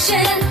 深